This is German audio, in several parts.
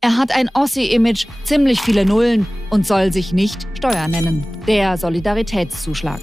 Er hat ein Ossi-Image, ziemlich viele Nullen und soll sich nicht Steuer nennen. Der Solidaritätszuschlag.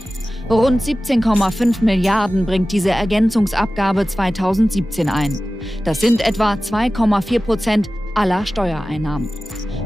Rund 17,5 Milliarden bringt diese Ergänzungsabgabe 2017 ein. Das sind etwa 2,4 Prozent aller Steuereinnahmen.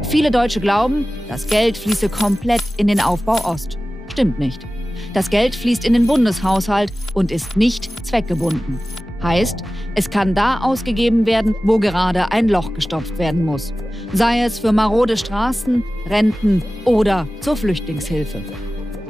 Viele Deutsche glauben, das Geld fließe komplett in den Aufbau Ost. Stimmt nicht. Das Geld fließt in den Bundeshaushalt und ist nicht zweckgebunden. Heißt, es kann da ausgegeben werden, wo gerade ein Loch gestopft werden muss. Sei es für marode Straßen, Renten oder zur Flüchtlingshilfe.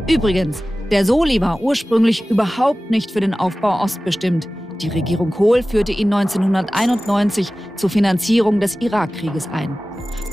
Übrigens, der Soli war ursprünglich überhaupt nicht für den Aufbau Ost bestimmt. Die Regierung Kohl führte ihn 1991 zur Finanzierung des Irakkrieges ein.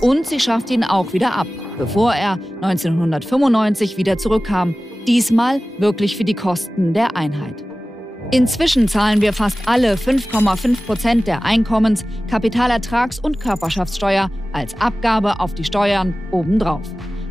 Und sie schaffte ihn auch wieder ab, bevor er 1995 wieder zurückkam, diesmal wirklich für die Kosten der Einheit. Inzwischen zahlen wir fast alle 5,5 Prozent der Einkommens-, Kapitalertrags- und Körperschaftssteuer als Abgabe auf die Steuern obendrauf.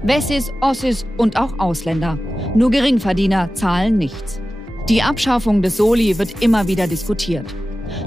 Wessis, Ossis und auch Ausländer. Nur Geringverdiener zahlen nichts. Die Abschaffung des Soli wird immer wieder diskutiert.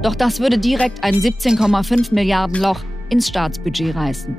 Doch das würde direkt ein 17,5 Milliarden Loch ins Staatsbudget reißen.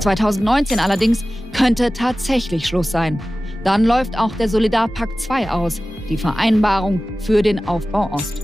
2019 allerdings könnte tatsächlich Schluss sein. Dann läuft auch der Solidarpakt 2 aus, die Vereinbarung für den Aufbau Ost.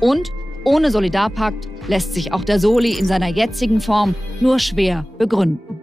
Und ohne Solidarpakt lässt sich auch der Soli in seiner jetzigen Form nur schwer begründen.